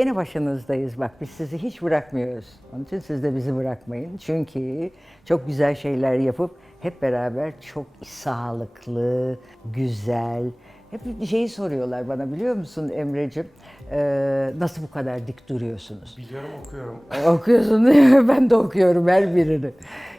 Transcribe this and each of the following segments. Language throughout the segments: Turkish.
gene başınızdayız bak biz sizi hiç bırakmıyoruz. Onun için siz de bizi bırakmayın. Çünkü çok güzel şeyler yapıp hep beraber çok sağlıklı, güzel. Hep bir şeyi soruyorlar bana biliyor musun Emre'cim? Ee, nasıl bu kadar dik duruyorsunuz? Biliyorum okuyorum. Okuyorsun değil mi? Ben de okuyorum her birini.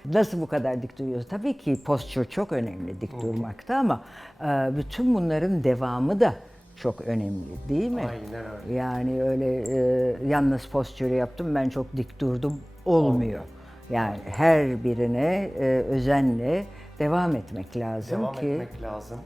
Nasıl bu kadar dik duruyorsun? Tabii ki postür çok önemli dik durmakta ama e, bütün bunların devamı da çok önemli değil mi? Aynen öyle. Yani öyle e, yalnız postürü yaptım ben çok dik durdum olmuyor. Olmuyor. Yani her birine e, özenle devam etmek lazım Devam ki etmek lazım.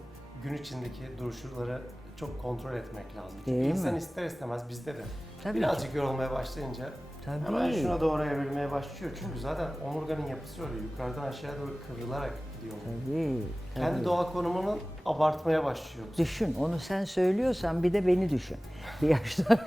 Gün içindeki duruşları çok kontrol etmek lazım. Çünkü Değil insan mi? ister istemez bizde de Tabii birazcık yorulmaya başlayınca Tabii. hemen şuna doğru evrilmeye başlıyor. Çünkü zaten omurganın yapısı öyle yukarıdan aşağıya doğru kıvrılarak gidiyor. tabii, tabii. Kendi doğal konumunu abartmaya başlıyor. Düşün, onu sen söylüyorsan bir de beni düşün. Bir yaştan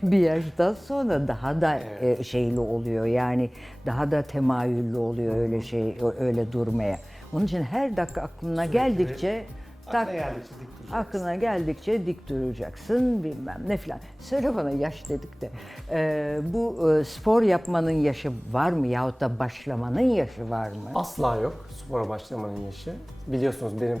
bir yaştan sonra daha da Evet. e, şeyli oluyor. Yani daha da temayüllü oluyor öyle şey öyle durmaya. Onun için her dakika aklına Sürekli geldikçe Aklına tak geldikçe dik duracaksın. aklına geldikçe dik duracaksın bilmem ne filan. Söyle bana yaş dedik de e, bu e, spor yapmanın yaşı var mı yahut da başlamanın yaşı var mı? Asla yok spora başlamanın yaşı. Biliyorsunuz benim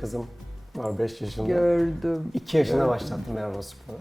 kızım var 5 yaşında. Gördüm. 2 yaşında başlattım ben ona sporu.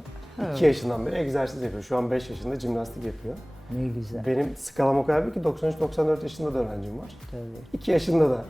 2 yaşından beri egzersiz yapıyor. Şu an 5 yaşında jimnastik yapıyor. Ne güzel. Benim skalam o kadar büyük ki 93-94 yaşında da öğrencim var. Tabii. 2 yaşında da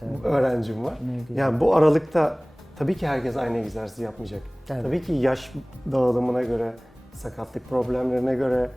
Tabii. öğrencim var. Ne güzel. Yani bu aralıkta tabii ki herkes aynı egzersizi yapmayacak. Tabii. Tabii ki yaş dağılımına göre, sakatlık problemlerine göre,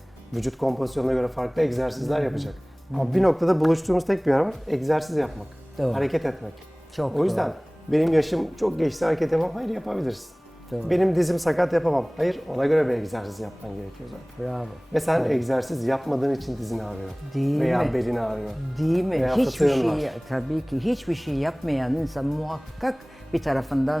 vücut kompozisyonuna göre farklı egzersizler yapacak. Ama bir noktada buluştuğumuz tek bir yer var. Egzersiz yapmak. Doğru. Hareket etmek. Çok O yüzden doğru. benim yaşım çok geçti hareket yapamam. Hayır yapabilirsin. Doğru. Benim dizim sakat yapamam. Hayır ona göre bir egzersiz yapman gerekiyor zaten. Bravo. Ve sen egzersiz yapmadığın için dizin ağrıyor. Değil Veya mi? belin ağrıyor. Değil mi? Veya hiçbir şey var. tabii ki hiçbir şey yapmayan insan muhakkak bir tarafından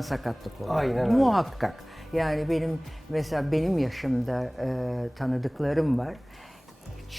sakatlık olur. Aynen öyle. Muhakkak. Yani benim mesela benim yaşımda e, tanıdıklarım var.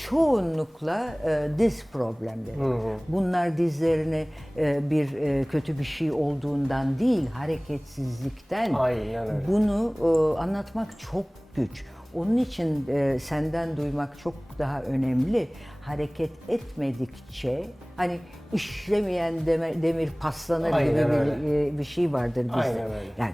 Çoğunlukla e, diz problemleri. Hı hı. Bunlar dizlerine e, bir e, kötü bir şey olduğundan değil, hareketsizlikten. Aynen öyle. Bunu e, anlatmak çok güç. Onun için e, senden duymak çok daha önemli. Hareket etmedikçe hani işlemeyen deme- demir paslanır Aynen gibi bir, e, bir şey vardır bizde. Aynen öyle. Yani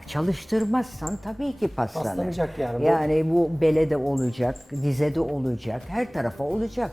çalıştırmazsan tabii ki paslanır. Paslanacak yani bu. Yani bu belede olacak, dizede olacak, her tarafa olacak.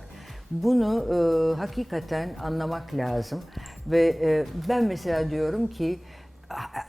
Bunu e, hakikaten anlamak lazım ve e, ben mesela diyorum ki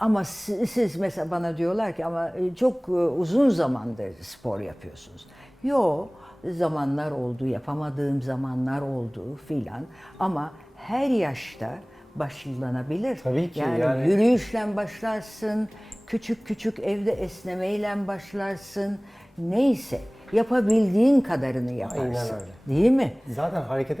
ama siz, siz mesela bana diyorlar ki ama e, çok e, uzun zamandır spor yapıyorsunuz. Yo zamanlar oldu, yapamadığım zamanlar oldu filan ama her yaşta başlanabilir. Tabii ki, yani, yani- yürüyüşle başlarsın, küçük küçük evde esnemeyle başlarsın. Neyse yapabildiğin kadarını yaparsın. Aynen öyle. Değil mi? Zaten hareket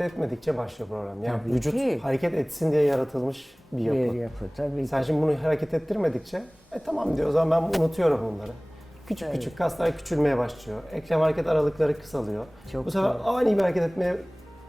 etmedikçe başlıyor problem. Yani Tabii vücut ki. hareket etsin diye yaratılmış bir yapı. Bir yapı tabii ki. Sen şimdi bunu hareket ettirmedikçe, e tamam diyor o zaman ben unutuyorum bunları. Küçük Evet. küçük kaslar küçülmeye başlıyor. Eklem hareket aralıkları kısalıyor. Çok Bu sefer doğru. ani bir hareket etmeye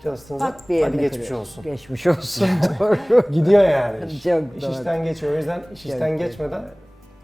çalıştığınızda Pat bir hadi geçmiş kırıyorsun. olsun. Geçmiş olsun doğru. Gidiyor yani. iş. Çok İş doğru. işten geçiyor. O yüzden iş Çok işten doğru. geçmeden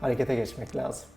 harekete geçmek lazım.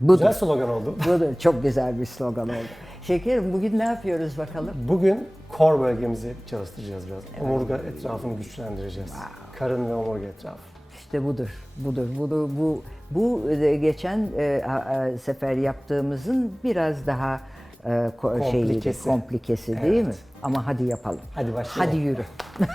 Budur. Güzel slogan oldu. Bu da çok güzel bir slogan oldu. Şekerim bugün ne yapıyoruz bakalım? Bugün core bölgemizi çalıştıracağız biraz. Omurga etrafını güçlendireceğiz. Karın ve omurga etrafı. İşte budur, budur, budur. Bu bu e, geçen e, a- sefer yaptığımızın biraz daha e, ko- Komplikesi. komplikesi değil Evet. mi? Ama hadi yapalım. Hadi başlayalım. Hadi yürü.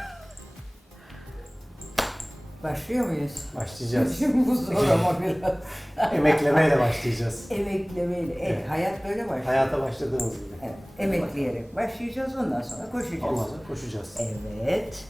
Başlıyor muyuz? Başlayacağız. Şimdi bu zor ama biraz. Emeklemeyle başlayacağız. Emeklemeyle. Evet, hayat böyle başlıyor. Hayata başladığımız gibi. Evet, emekleyerek başlayacağız ondan sonra koşacağız. Ondan sonra koşacağız. Evet.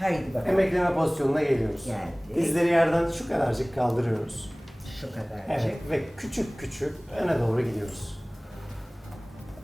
Haydi bakalım. Emekleme pozisyonuna geliyoruz. Geldik. Dizleri yerden şu kadarcık kaldırıyoruz. Şu kadarcık. Evet ve küçük küçük öne doğru gidiyoruz.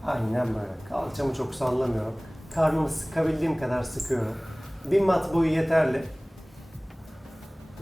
Aynen böyle. Kalçamı çok sallamıyorum. Karnımı sıkabildiğim kadar sıkıyorum. Bir mat boyu yeterli.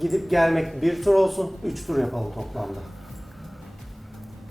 Gidip gelmek bir tur olsun, üç tur yapalım toplamda.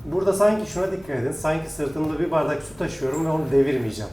Burada sanki şuna dikkat edin. Sanki sırtımda bir bardak su taşıyorum ve onu devirmeyeceğim.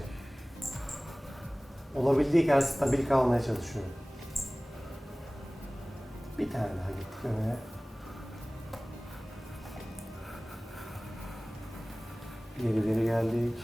Olabildiği kadar stabil kalmaya çalışıyorum. Bir tane daha gittik öne. Geri geri geldik.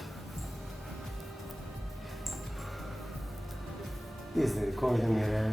Dizleri koydum yere.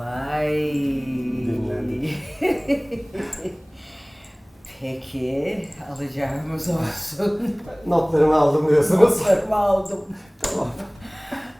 Vay. Dinlendik. Peki, alacağımız olsun. Notlarımı aldım diyorsunuz. Notlarımı aldım. tamam.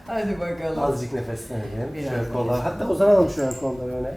Hadi bakalım. Azıcık nefeslenelim. Biraz şöyle kollar. Hatta uzanalım şöyle kolları öne.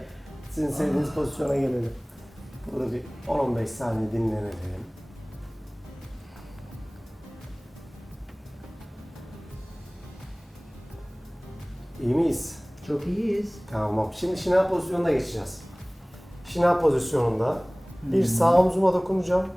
Sizin sevdiğiniz pozisyona gelelim. Burada bir 10-15 saniye dinlenelim. İyi miyiz? Çok iyiyiz. Tamam. Şimdi şınav pozisyonuna geçeceğiz. Şınav pozisyonunda bir sağ omzuma dokunacağım,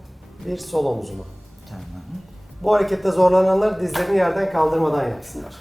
bir sol omzuma. Tamam. Bu harekette zorlananlar dizlerini yerden kaldırmadan yapsınlar.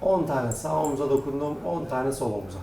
10 tane sağ omuza dokundum, 10 tane sol omuza.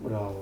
Bravo.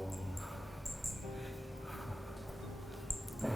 5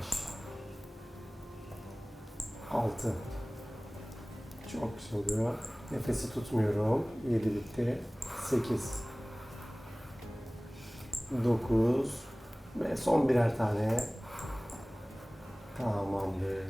6 Çok güzel oluyor. Nefesi tutmuyorum. 7 bitti. 8 9 ve son birer tane. Tamamdır.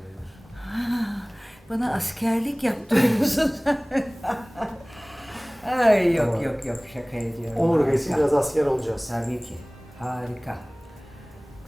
Bana askerlik yaptırıyorsun. Ay yok Tamam. yok yok şaka ediyorum. Omurga için Harika. biraz asker olacağız. Tabii ki. Harika.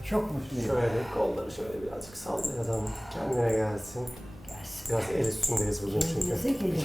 Çok mutluyum. Şöyle kolları şöyle birazcık sallayalım. Kendine gelsin. Gelsin. Biraz el üstündeyiz bugün çünkü. Kendinize gelin.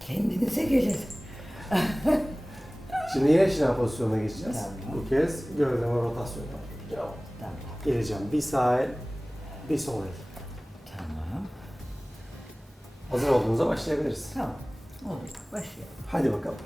Kendinize gelin. Şimdi yine şınav pozisyonuna geçeceğiz. Tamam. Bu kez gövdeme rotasyon yapacağım. Tamam. Geleceğim. Bir sağ el, bir sol el. Tamam. Hazır olduğunuzda başlayabiliriz. Tamam. Olur. Başlayalım. Hadi bakalım.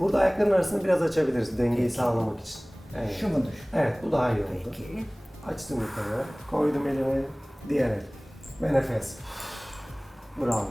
Burada ayakların arasını biraz açabiliriz dengeyi sağlamak için. Evet. Şu mudur? Evet, bu daha iyi oldu. Peki. Açtım yukarı, koydum elimi, diğer el ve nefes. Bravo.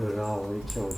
Bravo, iki oldu.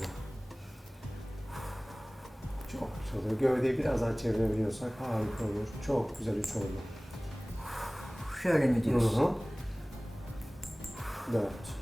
Çok güzel oluyor. Gövdeyi biraz daha çevirebiliyorsak harika olur. Çok güzel üç oldu. Şöyle mi Hı diyorsun? hı. Dört.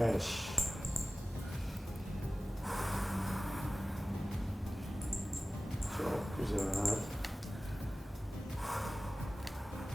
Beş. Çok güzel.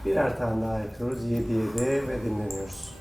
Birer tane daha yapıyoruz. Yedi yedi ve dinleniyoruz.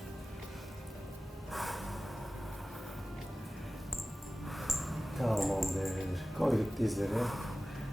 Tamamdır. Koyduk dizleri.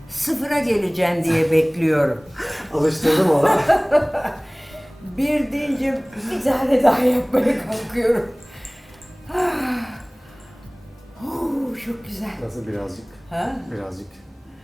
Sıfıra geleceğim diye bekliyorum. Alıştırdım ona. Bir deyince bir tane daha yapmaya kalkıyorum. Çok güzel. Nasıl birazcık? Ha? Birazcık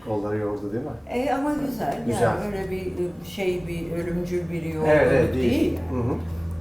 kolları yordu değil mi? E ama güzel. Güzel. Yani öyle bir şey bir ölümcül bir yol değil. Hı hı.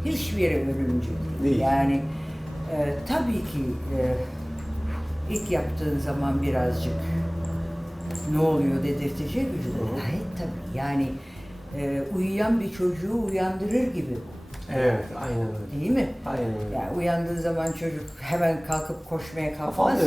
Hiçbiri ölümcül değil. Değil. Yani e, tabii ki e, ilk yaptığın zaman birazcık ne oluyor dedirtecek vücuda. Gayet tabii. Yani e, uyuyan bir çocuğu uyandırır gibi. Evet, aynen öyle. Değil mi? Aynen öyle. Yani uyandığı zaman çocuk hemen kalkıp koşmaya kalkmaz ki.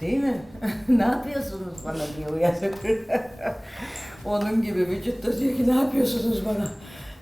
Değil mi? ne yapıyorsunuz bana diye uyanır. Onun gibi vücut da diyor ki ne yapıyorsunuz bana?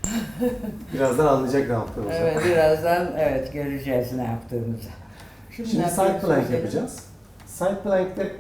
Birazdan anlayacak ne yaptığımızı. Evet birazdan evet göreceğiz ne yaptığımızı. Şimdi ne side yapıyoruz? plank yapacağız. Side plank'te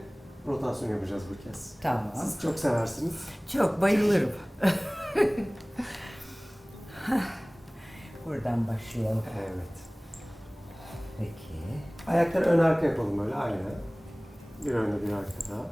rotasyon yapacağız bu kez. Tamam. Siz çok seversiniz. Çok bayılırım. Buradan başlayalım. Evet. Peki. Ayakları ön arka yapalım böyle aynı. Bir önde bir arkada.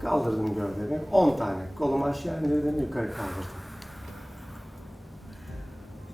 Kaldırdım gövdemi. 10 tane. Kolumu aşağı indirdim, yukarı kaldırdım.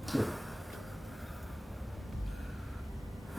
2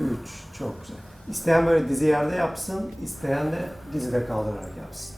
3 Çok güzel. İsteyen böyle dizi yerde yapsın, isteyen de dizide kaldırarak yapsın.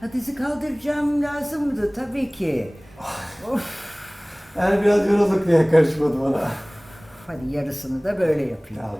Ha dizi kaldıracağım lazımdı tabii ki. Yani biraz yorulduk diye karışmadı bana. Hadi yarısını da böyle yapayım. Tamam.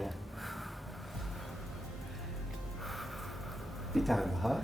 Bir tane daha.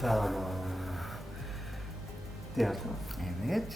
Tamam. Diğer taraf. Evet.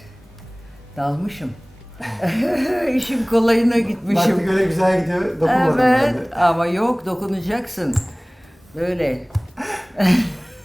Dalmışım. İşim kolayına gitmişim. Baktık öyle güzel gidiyor, dokunmadım ben de. Evet ama yok dokunacaksın. Böyle.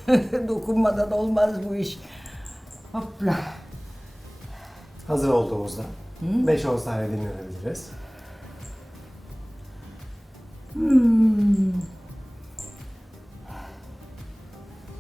Dokunmadan olmaz bu iş. Hopla. Hazır olduğumuzda 5-10 saniye dinlenebiliriz.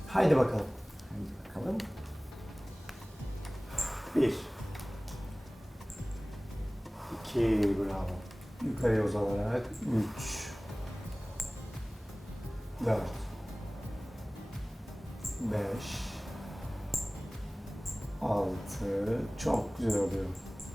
Haydi bakalım. Hadi bakalım. Bir. İki, bravo. Yukarıya uzanarak üç. Dört. Beş. Altı. Çok güzel oluyor.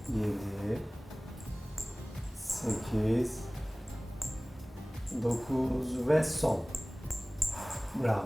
Yedi. Sekiz. Dokuz ve son. Bravo.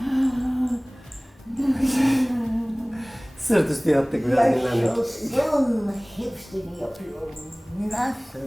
Sırt üstü yattık biraz dinlendik. Yaşasın. Hepsini yapıyorum. Nasıl?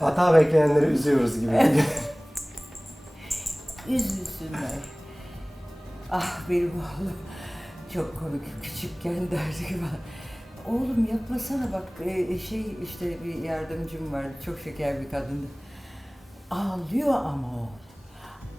Hata bekleyenleri üzüyoruz gibi. Üzülsünler. Ah benim oğlum. Çok komik. Küçükken derdi ki bana. Oğlum yapmasana bak e, şey işte bir yardımcım var. Çok şeker bir kadındı. Ağlıyor ama o.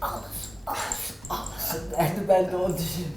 Ağlasın, ağlasın, ağlasın derdi. Ben de onu düşün.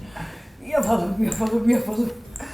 Yapalım, yapalım, yapalım.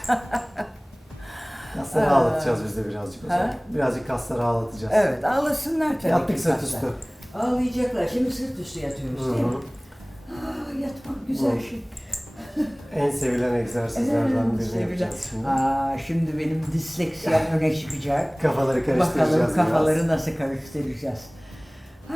Kasları Aa. ağlatacağız biz de birazcık o zaman. Ha? Birazcık kasları ağlatacağız. Evet, ağlasınlar tabii Yattık ki sırt kaslar. üstü. Ağlayacaklar. Şimdi sırt üstü yatıyoruz değil mi? Hı hı. Aa, yatmak güzel Hı. şey. En sevilen egzersizlerden birini yapacağız şimdi. Aa, şimdi benim disleksiyem öne çıkacak. Kafaları karıştıracağız Bakalım kafaları biraz. nasıl karıştıracağız. Ah.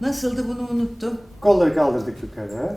Nasıldı bunu unuttum. Kolları kaldırdık yukarı.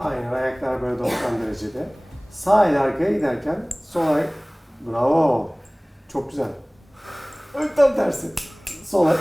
Aynen ayaklar böyle 90 derecede. Sağ el arkaya giderken sol el. Bravo. Çok güzel. Tam tersi. Sol el.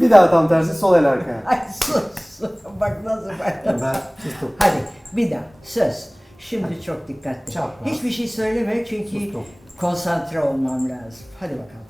Bir daha tam tersi sol el arkaya. Ay sus. Bak nasıl. Ben sustum. Hadi bir daha söz. Şimdi çok dikkatli. Çapraz. Hiçbir şey söyleme çünkü Sustum. konsantre olmam lazım. Hadi bakalım.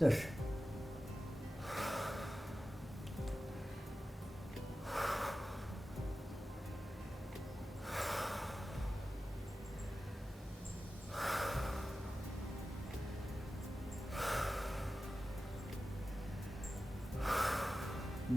Dur.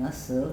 Nasıl?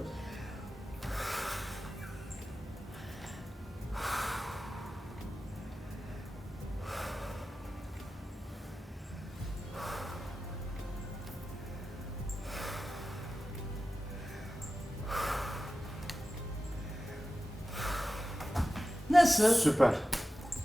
Nasıl? Süper.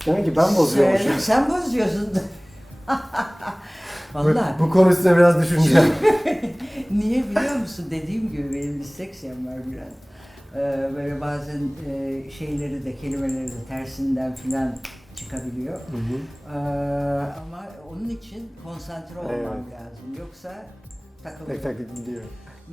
Demek ki ben bozuyormuşum. Sen bozuyorsun. Vallahi Bu, bu konu üstüne biraz düşüneceğim. Niye biliyor musun? Dediğim gibi benim disleksiyam var biraz. Ee, böyle bazen e, şeyleri de kelimeleri de tersinden filan çıkabiliyor. Hı hı. Ee, ama onun için konsantre olmam Evet. lazım. Yoksa tek takılıyor. tek gidiyor.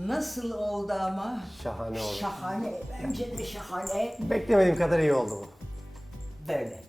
Nasıl oldu ama? Şahane oldu. Şahane. Bence de şahane. Beklemediğim kadar iyi oldu bu. Böyle.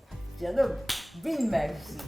Canım bilmezsin.